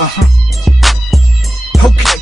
Uh huh. Okay.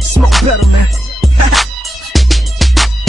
Smoke better, man.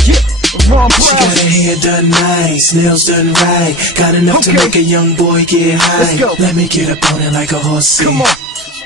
She got her hair done nice, nails done right. Got enough to make a young boy get high. Let me get up on it like a horse. Come on.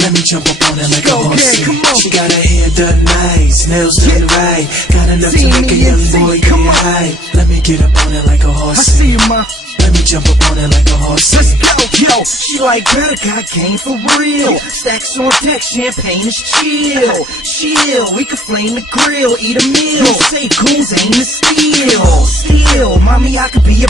Let me jump up on it like go, a horse. yeah, come on. She got her hair done nice, nails done Yeah. right. Got enough See to make a young boy come get on. high. Let me get up on it like a I horse. see you, ma. Let me jump up on it like a horse. Let's go, yo. She like better, got game for real. Stacks on deck, champagne is chill. Chill, we can flame the grill, eat a meal. Say goons aim to steal. Steal, mommy, I could be your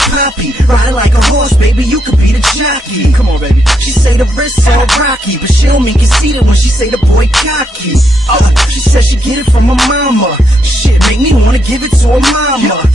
poppy. Ride like a horse, baby, you could be the jockey. Come on, baby. She say the wrist's all rocky, but she don't mean conceited when she say the boy cocky. Oh, she said she get it from her mama. Shit, make me wanna give it to her mama.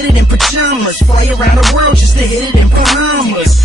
It in pajamas. Fly around the world just to hit it in Bahamas.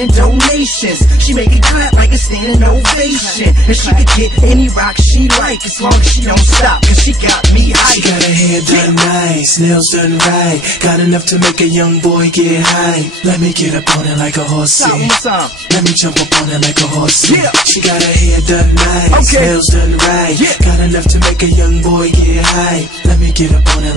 Damn, like I'm hitting donations. She make it clap like a standing ovation. And she could get any rock she like as long as she don't stop. Cause she got me She got her hair done nice, nails done right. Got enough to make a young boy get high. Let me get up on it like a horse. Stop one more. Let me jump up on it like a horse. Yeah. She got her hair done nice, Okay. nails done right. Yeah. Got enough to make a young boy get high. Let me get up on it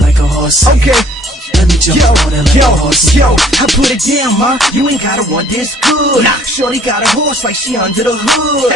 like a horse. Okay. Let me jump Yo, on yo, a horse. yo, I put it down, ma. You ain't gotta want this good. Nah. Shorty got a horse like she under the hood.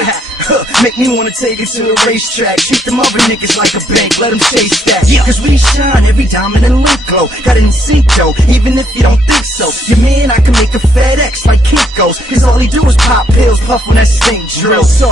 Make me wanna take it to the racetrack. Treat them other niggas like a bank, let them chase that. Yeah. Cause we shine every diamond and link glow. Got it in sync though, even if you don't think so. Your man, I can make a FedEx like Kinko's. Cause all he do is pop pills, puff on that stink drill. So,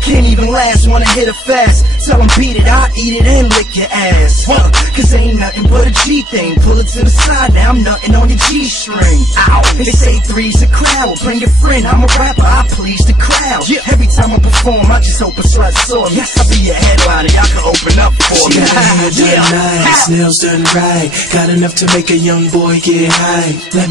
can't even last, wanna hit it fast. Tell him beat it, I eat it and lick your ass. Huh, Cause ain't nothing but a G thing. Pull it to the side, now I'm nothing on your G string. Ow, they say three's a crowd. Bring your friend, I'm a rapper, I please the crowd. Yeah. Every time I perform, I just hope a slut saw me. I'll be your headliner, y'all open up for She me. got her hair done nice, nails done right. Got enough to make a young boy get high. Let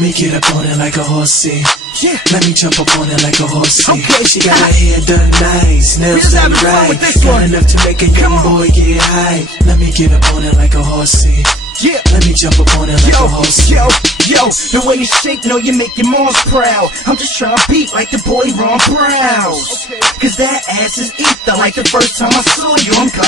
me get up on it like a horsey. Yeah. Let me jump up on it like a horsey. Okay. She got her hair done nice, nails done right. Got one. enough to make a young boy get high. Let me get up on it like a horsey. Yeah. Let me jump up on it like Yo, a horsey. yo, yo, the way you shake, know you make your moms proud. I'm just trying to beat like the boy Ron Browz. Cause that ass is ether, like the first time I saw you, I'm glad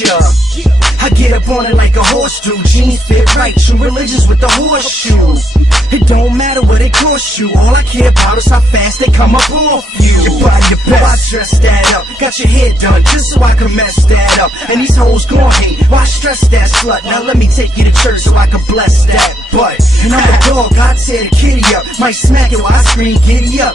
I get up on it like a horse do, jeans fit right, true religious with the horseshoes. It don't matter what it costs you, all I care about is how fast they come up off you. Your body, your best. Why dress that up? Got your hair done just so I can mess that up. And these hoes gon' hate, why stress that slut? Now let me take you to church so I can bless that butt. And I'm a dog, I tear the kitty up. Might smack it while I scream, giddy up,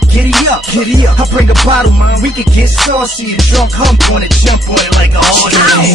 giddy up, giddy up. I bring a bottle, man, we could get saucy. A drunk hump on it, jump on it like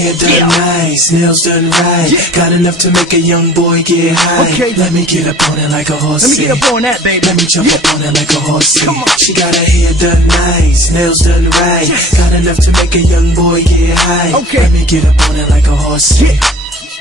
hair done nice, nails done right. Yeah. Got enough to make a young boy get high. Okay. Let me get up on it like a horse. Let me get up on that, baby. Let me jump up on it like a horse. Come on. She got her hair done nice, nails done right. Yes. Got enough to make a young boy get high. Okay. Let me get up on it like a horse. Yeah.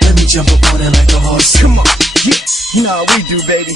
Let me jump up on it like a horse. Come on, yeah, you know how we do, baby.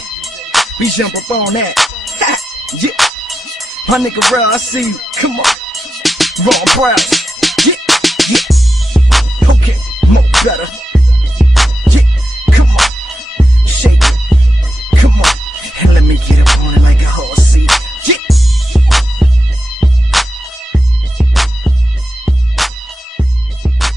We jump up on that. Yeah, my nigga Rel, I see you. Come on, Ron Browz.